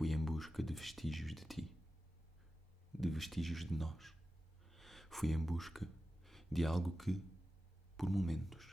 Fui em busca de vestígios de ti, de vestígios de nós. Fui em busca de algo que, por momentos,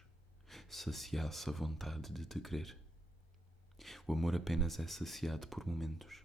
saciasse a vontade de te querer. O amor apenas é saciado por momentos.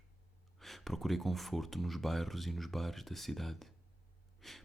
Procurei conforto nos bairros e nos bares da cidade.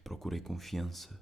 Procurei confiança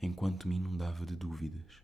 enquanto me inundava de dúvidas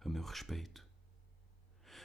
a meu respeito.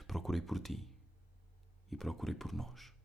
Procurei por ti e procurei por nós.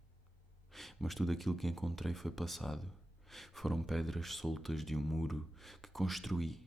Mas tudo aquilo que encontrei foi passado. Foram pedras soltas de um muro que construí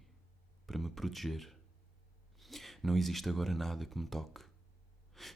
para me proteger. Não existe agora nada que me toque.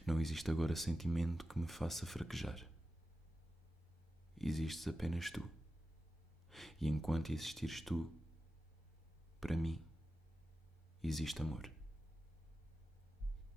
Não existe agora sentimento que me faça fraquejar. Existes apenas tu. E enquanto existires tu, para mim, existe amor.